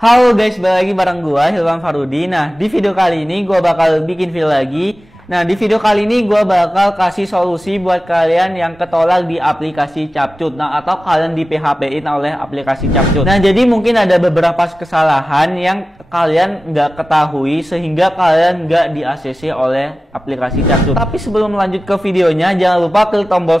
Halo guys, balik lagi bareng gua Hilman Farudi. Nah, di video kali ini gua bakal bikin video lagi. Nah, di video kali ini gua bakal kasih solusi buat kalian yang ketolak di aplikasi Capcut. Nah, atau kalian di PHP-in oleh aplikasi Capcut. Nah, jadi mungkin ada beberapa kesalahan yang kalian nggak ketahui sehingga kalian nggak di ACC oleh aplikasi Capcut. Tapi sebelum lanjut ke videonya, jangan lupa klik tombol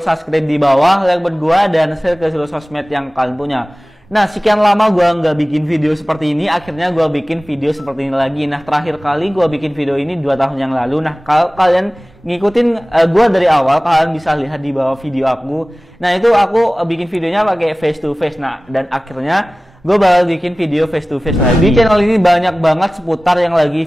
subscribe di bawah, like buat gua dan share ke seluruh sosmed yang kalian punya. Nah, sekian lama gue nggak bikin video seperti ini, akhirnya gue bikin video seperti ini lagi. Nah, terakhir kali gue bikin video ini dua tahun yang lalu. Nah, kalau kalian ngikutin uh, gue dari awal, kalian bisa lihat di bawah video aku. Nah, itu aku uh, bikin videonya pakai face to face. Nah, dan akhirnya gue bakal bikin video face to face lagi. Di channel ini banyak banget seputar yang lagi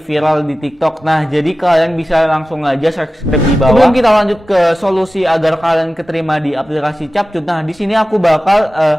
viral di TikTok. Nah, jadi kalian bisa langsung aja subscribe di bawah. Sebelum kita lanjut ke solusi agar kalian keterima di aplikasi Capcut. Nah, di sini aku bakal uh,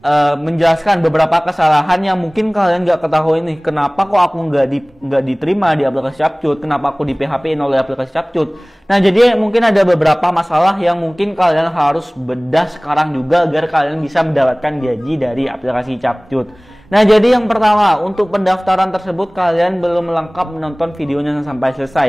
uh, menjelaskan beberapa kesalahan yang mungkin kalian nggak ketahui nih. Kenapa kok aku nggak di nggak diterima di aplikasi Capcut? Kenapa aku di PHP oleh aplikasi Capcut? Nah, jadi mungkin ada beberapa masalah yang mungkin kalian harus bedah sekarang juga agar kalian bisa mendapatkan gaji dari aplikasi Capcut. Nah, jadi yang pertama, untuk pendaftaran tersebut kalian belum lengkap menonton videonya sampai selesai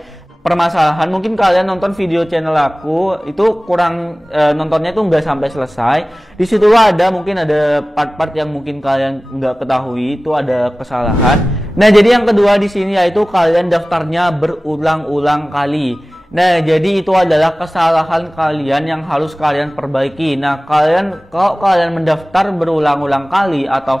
permasalahan. Mungkin kalian nonton video channel aku itu kurang e, nontonnya itu nggak sampai selesai. Di situ ada mungkin ada part-part yang mungkin kalian nggak ketahui itu ada kesalahan. Nah jadi yang kedua di sini yaitu kalian daftarnya berulang-ulang kali. Nah jadi itu adalah kesalahan kalian yang harus kalian perbaiki. Nah kalian kalau kalian mendaftar berulang-ulang kali atau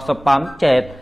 spam chat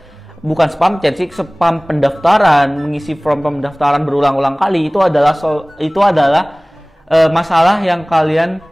bukan spam chat sih spam pendaftaran mengisi form pendaftaran berulang-ulang kali itu adalah so, itu adalah uh, masalah yang kalian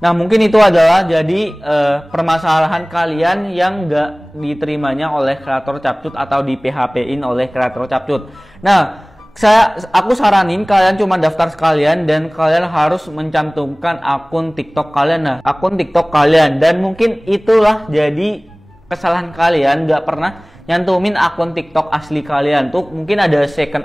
nah mungkin itu adalah jadi uh, permasalahan kalian yang enggak diterimanya oleh kreator capcut atau di PHP-in oleh kreator capcut. Nah saya aku saranin kalian cuma daftar sekalian dan kalian harus mencantumkan akun TikTok kalian. Nah akun TikTok kalian. Dan mungkin itulah jadi kesalahan kalian nggak pernah nyantumin akun TikTok asli kalian tuh mungkin ada second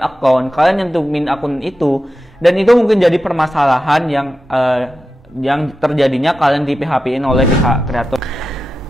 account kalian nyantumin akun itu dan itu mungkin jadi permasalahan yang uh, yang terjadinya kalian di PHP-in oleh pihak kreator.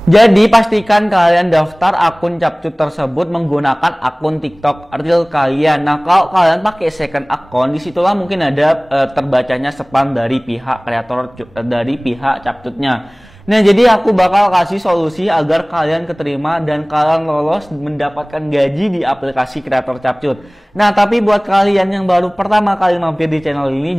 Jadi pastikan kalian daftar akun capcut tersebut menggunakan akun TikTok real kalian. Nah kalau kalian pakai second account, di situlah mungkin ada uh, terbacanya spam dari pihak kreator dari pihak capcutnya. Nah, jadi aku bakal kasih solusi agar kalian keterima dan kalian lolos mendapatkan gaji di aplikasi kreator Capcut. Nah, tapi buat kalian yang baru pertama kali mampir di channel ini,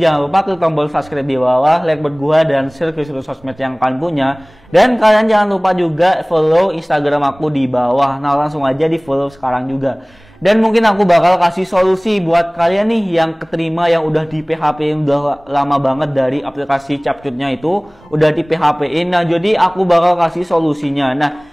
jangan lupa klik tombol subscribe di bawah, like buat gua dan share ke seluruh sosmed yang kalian punya. Dan kalian jangan lupa juga follow Instagram aku di bawah. Nah, langsung aja di follow sekarang juga. Dan mungkin aku bakal kasih solusi buat kalian nih yang keterima yang udah di PHP yang udah lama banget dari aplikasi capcutnya itu udah di PHP-in. Nah, jadi aku bakal kasih solusinya. Nah,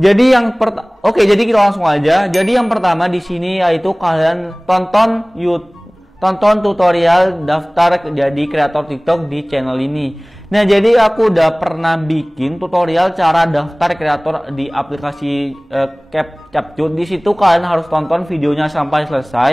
jadi yang per Oke, jadi kita langsung aja. Jadi yang pertama di sini yaitu kalian tonton YouTube tonton tutorial daftar jadi kreator TikTok di channel ini. Nah, jadi aku udah pernah bikin tutorial cara daftar kreator di aplikasi uh, Cap Capcut. Di situ kalian harus tonton videonya sampai selesai.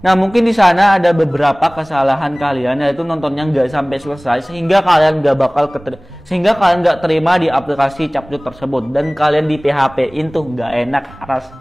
Nah, mungkin di sana ada beberapa kesalahan kalian yaitu nontonnya nggak sampai selesai sehingga kalian nggak bakal sehingga kalian nggak terima di aplikasi Capcut tersebut dan kalian di PHP itu nggak enak ras.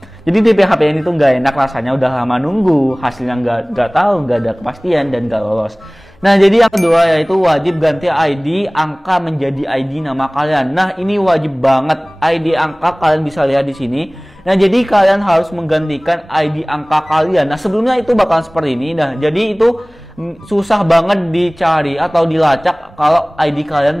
Jadi di PHP ini tuh nggak enak rasanya udah lama nunggu hasilnya nggak nggak tahu nggak ada kepastian dan nggak lolos. Nah, jadi yang kedua yaitu wajib ganti ID angka menjadi ID nama kalian. Nah, ini wajib banget ID angka kalian bisa lihat di sini. Nah, jadi kalian harus menggantikan ID angka kalian. Nah, sebelumnya itu bakal seperti ini. Nah, jadi itu mm, susah banget dicari atau dilacak kalau ID kalian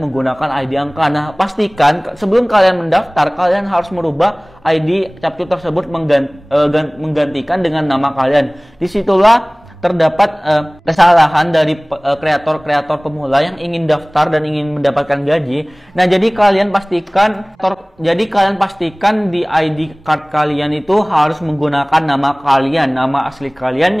menggunakan ID angka. Nah, pastikan sebelum kalian mendaftar, kalian harus merubah ID capture tersebut eh, menggantikan dengan nama kalian. Di situlah terdapat uh, kesalahan dari eh, kreator-kreator uh, pemula yang ingin daftar dan ingin mendapatkan gaji. Nah, jadi kalian pastikan jadi kalian pastikan di ID card kalian itu harus menggunakan nama kalian, nama asli kalian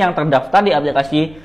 yang terdaftar di aplikasi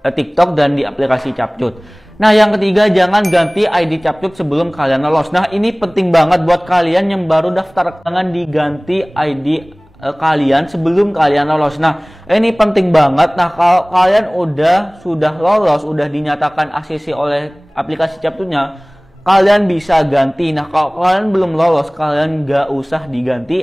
uh, TikTok dan di aplikasi Capcut. Nah, yang ketiga jangan ganti ID Capcut sebelum kalian lolos. Nah, ini penting banget buat kalian yang baru daftar jangan diganti ID uh, kalian sebelum kalian lolos. Nah, ini penting banget. Nah, kalau kalian udah sudah lolos, udah dinyatakan ACC oleh aplikasi Captunya, kalian bisa ganti. Nah, kalau kalian belum lolos, kalian nggak usah diganti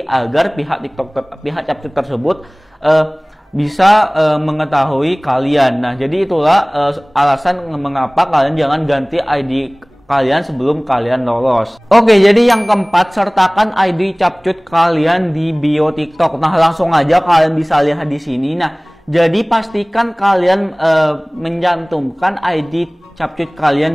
agar pihak TikTok pihak capcut tersebut uh, bisa uh, mengetahui kalian. Nah, jadi itulah uh, alasan mengapa kalian jangan ganti ID kalian sebelum kalian lolos. Oke, jadi yang keempat, sertakan ID capcut kalian di bio TikTok. Nah, langsung aja kalian bisa lihat di sini. Nah, jadi pastikan kalian uh, mencantumkan ID capcut kalian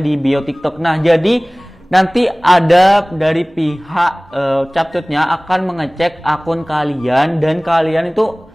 di bio TikTok. Nah, jadi nanti ada dari pihak uh, capcutnya akan mengecek akun kalian dan kalian itu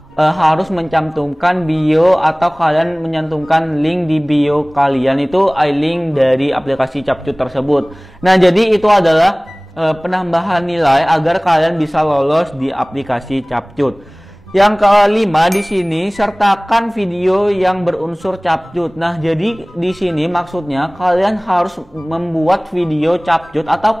uh, harus mencantumkan bio atau kalian menyantumkan link di bio kalian itu link dari aplikasi capcut tersebut. Nah, jadi itu adalah uh, penambahan nilai agar kalian bisa lolos di aplikasi capcut. Yang kelima di sini sertakan video yang berunsur capcut. Nah, jadi di sini maksudnya kalian harus membuat video capcut atau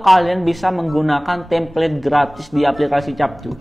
kalian bisa menggunakan template gratis di aplikasi capcut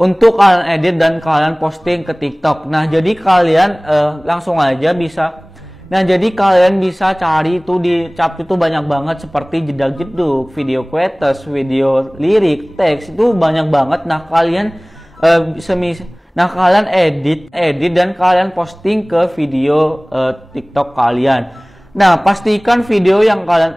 untuk kalian edit dan kalian posting ke TikTok. Nah, jadi kalian uh, langsung aja bisa Nah, jadi kalian bisa cari itu di cap itu banyak banget seperti jedak jeduk, video quotes, video lirik, teks itu banyak banget. Nah, kalian uh, semis Nah, kalian edit, edit dan kalian posting ke video uh, TikTok kalian. Nah, pastikan video yang kalian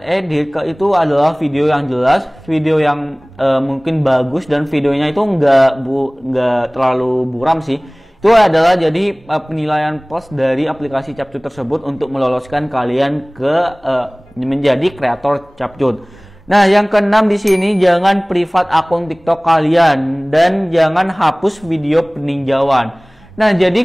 edit itu adalah video yang jelas, video yang uh, mungkin bagus dan videonya itu nggak bu nggak terlalu buram sih. Itu adalah jadi uh, penilaian post dari aplikasi Capcut tersebut untuk meloloskan kalian ke uh, menjadi kreator Capcut. Nah, yang keenam di sini jangan privat akun TikTok kalian dan jangan hapus video peninjauan. Nah, jadi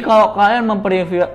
kalau kalian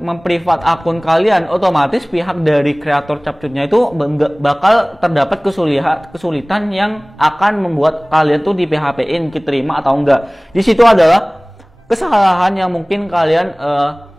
memprivat, akun kalian, otomatis pihak dari kreator capcutnya itu bakal terdapat kesulitan, kesulitan yang akan membuat kalian tuh di PHP-in diterima atau enggak. Di situ adalah kesalahan yang mungkin kalian uh,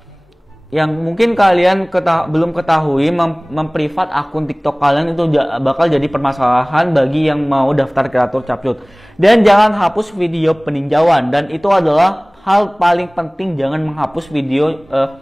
yang mungkin kalian ketah, belum ketahui mem memprivat akun TikTok kalian itu bakal jadi permasalahan bagi yang mau daftar kreator capcut. Dan jangan hapus video peninjauan dan itu adalah hal paling penting jangan menghapus video uh,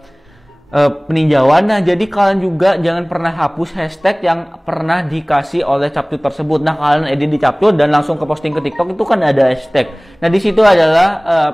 uh, peninjauan. Nah, jadi kalian juga jangan pernah hapus hashtag yang pernah dikasih oleh capcut tersebut. Nah, kalian edit di capcut dan langsung ke posting ke TikTok itu kan ada hashtag. Nah, di situ adalah uh,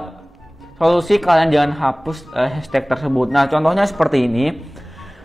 solusi kalian jangan hapus uh, hashtag tersebut. Nah, contohnya seperti ini.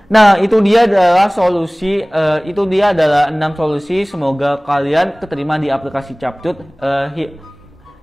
Nah, itu dia adalah solusi uh, itu dia adalah enam solusi semoga kalian keterima di aplikasi capcut uh,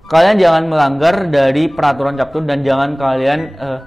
kalian jangan melanggar dari peraturan captur dan jangan kalian uh,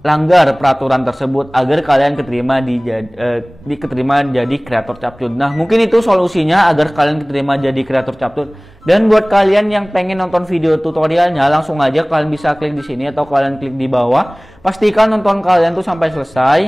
langgar peraturan tersebut agar kalian keterima di uh, keterima jadi kreator captur. Nah, mungkin itu solusinya agar kalian keterima jadi kreator captur. Dan buat kalian yang pengen nonton video tutorialnya, langsung aja kalian bisa klik di sini atau kalian klik di bawah. Pastikan nonton kalian tuh sampai selesai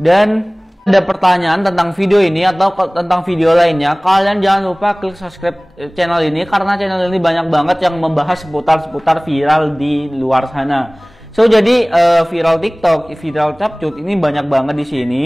dan ada pertanyaan tentang video ini atau tentang video lainnya, kalian jangan lupa klik subscribe eh, channel ini karena channel ini banyak banget yang membahas seputar-seputar viral di luar sana. So jadi uh, viral TikTok, viral capcut ini banyak banget di sini.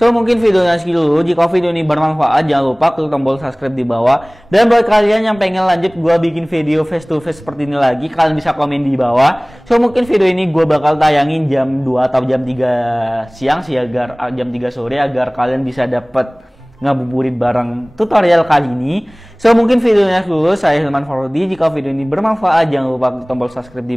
So mungkin videonya segitu dulu. Jika video ini bermanfaat, jangan lupa klik tombol subscribe di bawah. Dan buat kalian yang pengen lanjut gue bikin video face to face seperti ini lagi, kalian bisa komen di bawah. So mungkin video ini gue bakal tayangin jam 2 atau jam 3 siang sih agar jam 3 sore agar kalian bisa dapat ngabuburit bareng tutorial kali ini. So mungkin videonya dulu saya Hilman Farodi. Jika video ini bermanfaat jangan lupa klik tombol subscribe di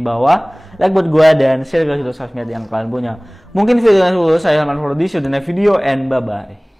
bawah, like buat gue dan share ke situs sosmed yang kalian punya. Mungkin videonya dulu saya Hilman Farodi. See you the next video and bye bye.